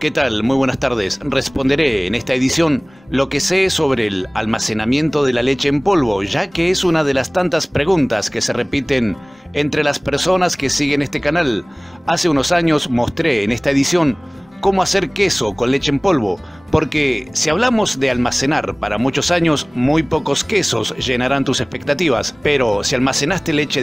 ¿Qué tal? Muy buenas tardes. Responderé en esta edición lo que sé sobre el almacenamiento de la leche en polvo, ya que es una de las tantas preguntas que se repiten entre las personas que siguen este canal. Hace unos años mostré en esta edición cómo hacer queso con leche en polvo, porque si hablamos de almacenar para muchos años, muy pocos quesos llenarán tus expectativas, pero si almacenaste leche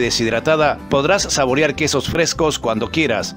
deshidratada, podrás saborear quesos frescos cuando quieras.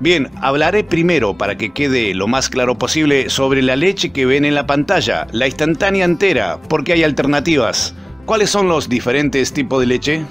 Bien, hablaré primero para que quede lo más claro posible sobre la leche que ven en la pantalla, la instantánea entera, porque hay alternativas. ¿Cuáles son los diferentes tipos de leche?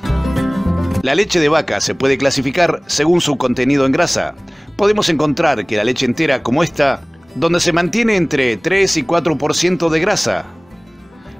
La leche de vaca se puede clasificar según su contenido en grasa. Podemos encontrar que la leche entera como esta, donde se mantiene entre 3 y 4% de grasa,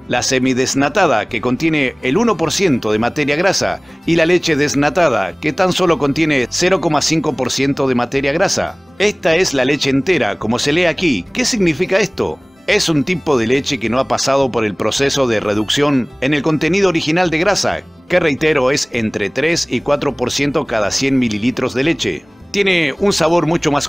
la semidesnatada, que contiene el 1% de materia grasa, y la leche desnatada, que tan solo contiene 0,5% de materia grasa. Esta es la leche entera, como se lee aquí. ¿Qué significa esto? Es un tipo de leche que no ha pasado por el proceso de reducción en el contenido original de grasa, que reitero es entre 3 y 4% cada 100 mililitros de leche. Tiene un sabor mucho más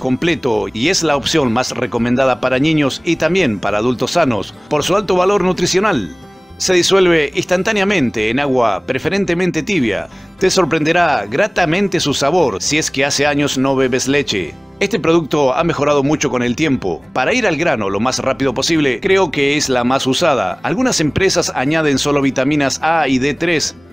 completo y es la opción más recomendada para niños y también para adultos sanos por su alto valor nutricional. Se disuelve instantáneamente en agua preferentemente tibia. Te sorprenderá gratamente su sabor si es que hace años no bebes leche. Este producto ha mejorado mucho con el tiempo. Para ir al grano lo más rápido posible, creo que es la más usada. Algunas empresas añaden solo vitaminas A y D3.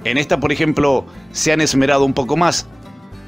En esta, por ejemplo, se han esmerado un poco más.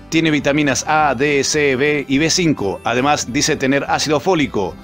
Tiene vitaminas A, D, C, B y B5. Además, dice tener ácido fólico.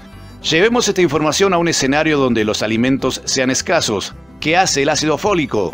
Llevemos esta información a un escenario donde los alimentos sean escasos. ¿Qué hace el ácido fólico?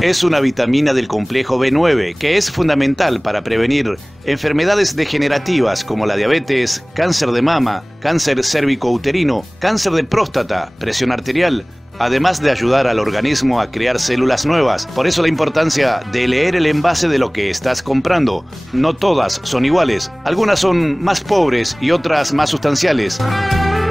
Es una vitamina del complejo B9 que es fundamental para prevenir enfermedades degenerativas como la diabetes, cáncer de mama, cáncer cérvico-uterino, cáncer de próstata, presión arterial, además de ayudar al organismo a crear células nuevas. Por eso la importancia de leer el envase de lo que estás comprando. No todas son iguales, algunas son más pobres y otras más sustanciales.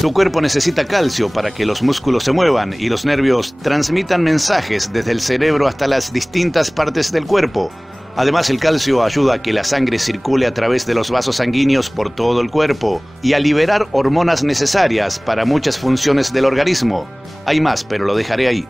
Tu cuerpo necesita calcio para que los músculos se muevan y los nervios transmitan mensajes desde el cerebro hasta las distintas partes del cuerpo. Además, el calcio ayuda a que la sangre circule a través de los vasos sanguíneos por todo el cuerpo y a liberar hormonas necesarias para muchas funciones del organismo. Hay más, pero lo dejaré ahí.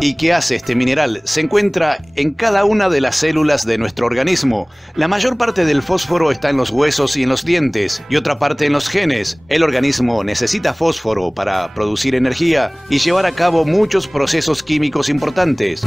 ¿Y qué hace este mineral? Se encuentra en cada una de las células de nuestro organismo. La mayor parte del fósforo está en los huesos y en los dientes, y otra parte en los genes. El organismo necesita fósforo para producir energía y llevar a cabo muchos procesos químicos importantes.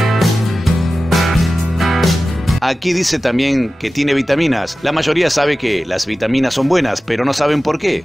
Aquí dice también que tiene vitaminas. La mayoría sabe que las vitaminas son buenas, pero no saben por qué.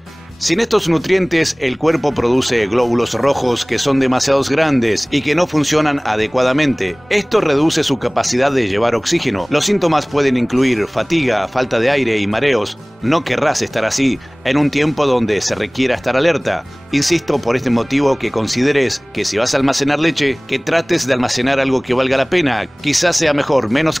Sin estos nutrientes, el cuerpo produce glóbulos rojos que son demasiados grandes y que no funcionan adecuadamente. Esto reduce su capacidad de llevar oxígeno. Los síntomas pueden incluir fatiga, falta de aire y mareos. No querrás estar así en un tiempo donde se requiera estar alerta. Insisto por este motivo que consideres que si vas a almacenar leche, que trates de almacenar algo que valga la pena. Quizás sea mejor menos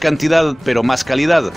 cantidad, pero más calidad.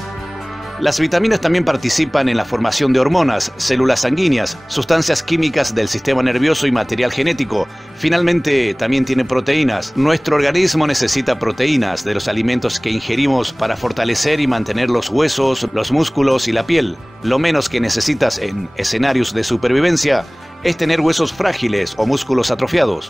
Las vitaminas también participan en la formación de hormonas, células sanguíneas, sustancias químicas del sistema nervioso y material genético. Finalmente, también tiene proteínas. Nuestro organismo necesita proteínas de los alimentos que ingerimos para fortalecer y mantener los huesos, los músculos y la piel. Lo menos que necesitas en escenarios de supervivencia es tener huesos frágiles o músculos atrofiados.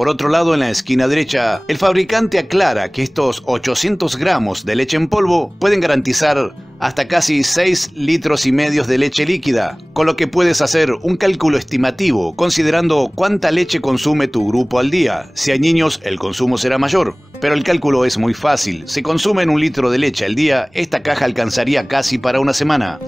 Por otro lado, en la esquina derecha, el fabricante aclara que estos 800 gramos de leche en polvo pueden garantizar hasta casi 6 litros y medio de leche líquida, con lo que puedes hacer un cálculo estimativo considerando cuánta leche consume tu grupo al día. Si hay niños, el consumo será mayor. Pero el cálculo es muy fácil. Si consumen un litro de leche al día, esta caja alcanzaría casi para una semana.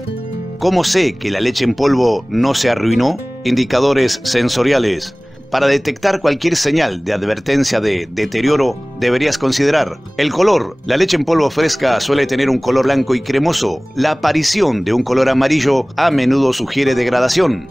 ¿Cómo sé que la leche en polvo no se arruinó? Indicadores sensoriales. Para detectar cualquier señal de advertencia de deterioro, deberías considerar el color. La leche en polvo fresca suele tener un color blanco y cremoso. La aparición de un color amarillo a menudo sugiere degradación.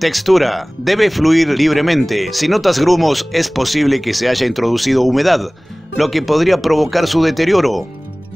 Textura. Debe fluir libremente. Si notas grumos, es posible que se haya introducido humedad, lo que podría provocar su deterioro.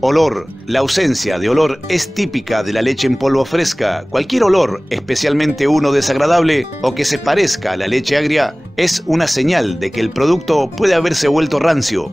Olor. La ausencia de olor es típica de la leche en polvo fresca. Cualquier olor, especialmente uno desagradable o que se parezca a la leche agria, es una señal de que el producto puede haberse vuelto rancio.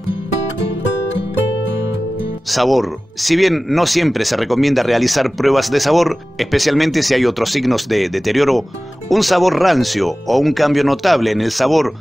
Sabor. Si bien no siempre se recomienda realizar pruebas de sabor, especialmente si hay otros signos de deterioro, un sabor rancio o un cambio notable en el sabor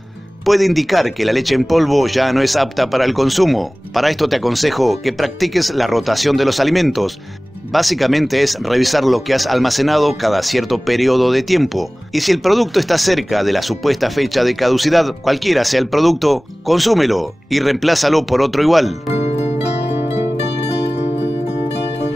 puede indicar que la leche en polvo ya no es apta para el consumo. Para esto te aconsejo que practiques la rotación de los alimentos. Básicamente es revisar lo que has almacenado cada cierto periodo de tiempo. Y si el producto está cerca de la supuesta fecha de caducidad, cualquiera sea el producto, consúmelo y reemplázalo por otro igual.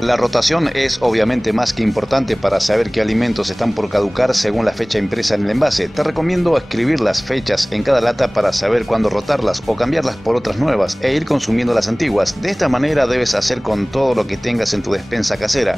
La rotación es obviamente más que importante para saber qué alimentos están por caducar según la fecha impresa en el envase. Te recomiendo escribir las fechas en cada lata para saber cuándo rotarlas o cambiarlas por otras nuevas e ir consumiendo las antiguas. De esta manera debes hacer con todo lo que tengas en tu despensa casera.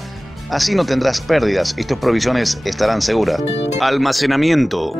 Así no tendrás pérdidas y tus provisiones estarán seguras. Almacenamiento.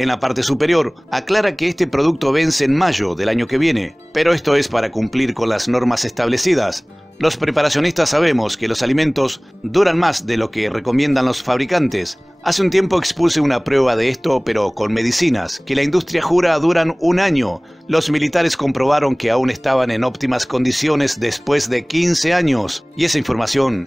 En la parte superior, aclara que este producto vence en mayo del año que viene, pero esto es para cumplir con las normas establecidas. Los preparacionistas sabemos que los alimentos duran más de lo que recomiendan los fabricantes. Hace un tiempo expuse una prueba de esto, pero con medicinas, que la industria jura duran un año. Los militares comprobaron que aún estaban en óptimas condiciones después de 15 años. Y esa información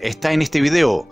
está en este video.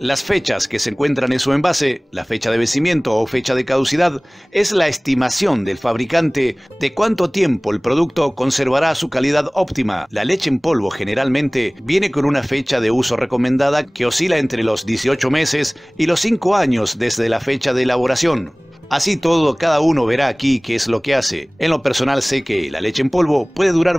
Las fechas que se encuentran en su envase, la fecha de vencimiento o fecha de caducidad, es la estimación del fabricante de cuánto tiempo el producto conservará su calidad óptima. La leche en polvo generalmente viene con una fecha de uso recomendada que oscila entre los 18 meses y los 5 años desde la fecha de elaboración. Así todo, cada uno verá aquí qué es lo que hace. En lo personal sé que la leche en polvo puede durar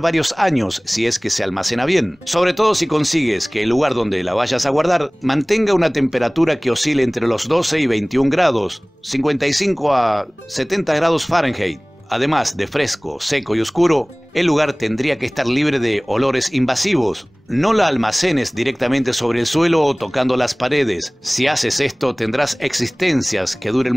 varios años si es que se almacena bien. Sobre todo si consigues que el lugar donde la vayas a guardar mantenga una temperatura que oscile entre los 12 y 21 grados, 55 a 70 grados Fahrenheit. Además de fresco, seco y oscuro, el lugar tendría que estar libre de olores invasivos. No la almacenes directamente sobre el suelo o tocando las paredes. Si haces esto tendrás existencias que duren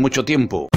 mucho tiempo.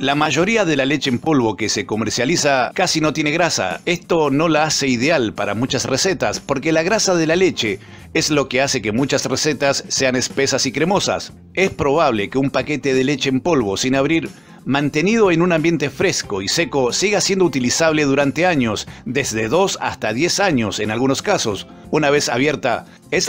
La mayoría de la leche en polvo que se comercializa casi no tiene grasa. Esto no la hace ideal para muchas recetas porque la grasa de la leche es lo que hace que muchas recetas sean espesas y cremosas. Es probable que un paquete de leche en polvo sin abrir mantenido en un ambiente fresco y seco, siga siendo utilizable durante años, desde 2 hasta 10 años en algunos casos. Una vez abierta, es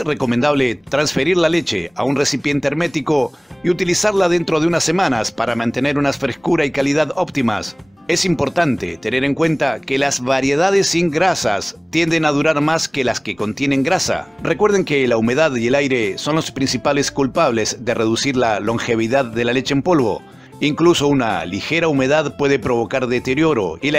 recomendable transferir la leche a un recipiente hermético y utilizarla dentro de unas semanas para mantener una frescura y calidad óptimas. Es importante tener en cuenta que las variedades sin grasas tienden a durar más que las que contienen grasa. Recuerden que la humedad y el aire son los principales culpables de reducir la longevidad de la leche en polvo. Incluso una ligera humedad puede provocar deterioro y la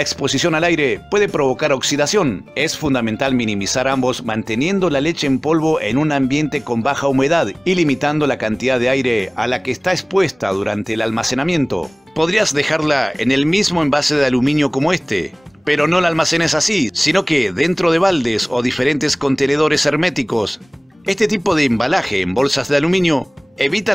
exposición al aire puede provocar oxidación. Es fundamental minimizar ambos manteniendo la leche en polvo en un ambiente con baja humedad y limitando la cantidad de aire a la que está expuesta durante el almacenamiento. Podrías dejarla en el mismo envase de aluminio como este, pero no la almacenes así, sino que dentro de baldes o diferentes contenedores herméticos. Este tipo de embalaje en bolsas de aluminio Evita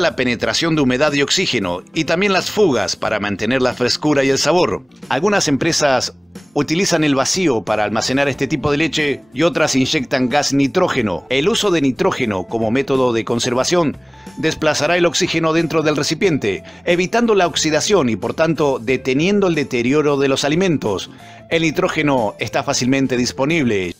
la penetración de humedad y oxígeno y también las fugas para mantener la frescura y el sabor. Algunas empresas utilizan el vacío para almacenar este tipo de leche y otras inyectan gas nitrógeno. El uso de nitrógeno como método de conservación desplazará el oxígeno dentro del recipiente, evitando la oxidación y por tanto deteniendo el deterioro de los alimentos. El nitrógeno está fácilmente disponible,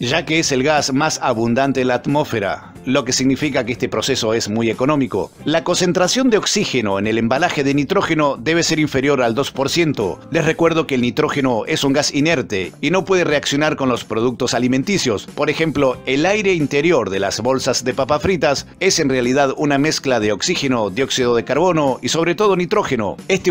ya que es el gas más abundante en la atmósfera lo que significa que este proceso es muy económico. La concentración de oxígeno en el embalaje de nitrógeno debe ser inferior al 2%. Les recuerdo que el nitrógeno es un gas inerte y no puede reaccionar con los productos alimenticios. Por ejemplo, el aire interior de las bolsas de papas fritas es en realidad una mezcla de oxígeno, dióxido de carbono y sobre todo nitrógeno. Este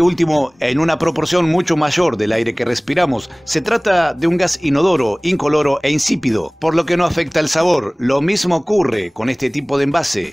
último en una proporción mucho mayor del aire que respiramos. Se de un gas inodoro, incoloro e insípido, por lo que no afecta el sabor. Lo mismo ocurre con este tipo de envase.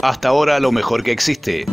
Hasta ahora lo mejor que existe.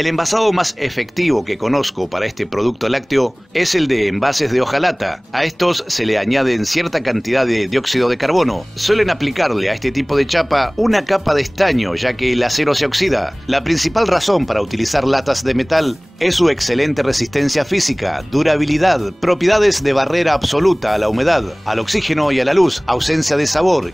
El envasado más efectivo que conozco para este producto lácteo es el de envases de hojalata. A estos se le añaden cierta cantidad de dióxido de carbono. Suelen aplicarle a este tipo de chapa una capa de estaño ya que el acero se oxida. La principal razón para utilizar latas de metal es su excelente resistencia física, durabilidad, propiedades de barrera absoluta a la humedad, al oxígeno y a la luz, ausencia de sabor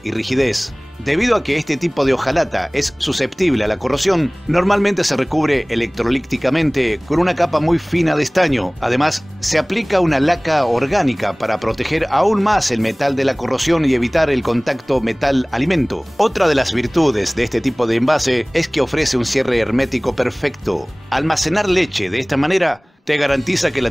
y rigidez. Debido a que este tipo de hojalata es susceptible a la corrosión, normalmente se recubre electrolíticamente con una capa muy fina de estaño. Además, se aplica una laca orgánica para proteger aún más el metal de la corrosión y evitar el contacto metal-alimento. Otra de las virtudes de este tipo de envase es que ofrece un cierre hermético perfecto. Almacenar leche de esta manera te garantiza que la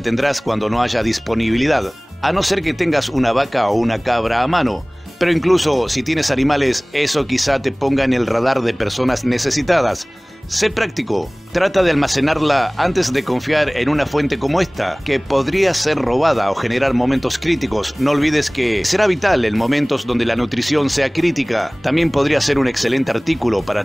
tendrás cuando no haya disponibilidad, a no ser que tengas una vaca o una cabra a mano pero incluso si tienes animales, eso quizá te ponga en el radar de personas necesitadas. Sé práctico, trata de almacenarla antes de confiar en una fuente como esta, que podría ser robada o generar momentos críticos. No olvides que será vital en momentos donde la nutrición sea crítica. También podría ser un excelente artículo para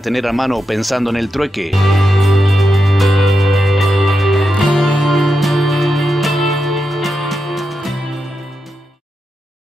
tener a mano pensando en el trueque.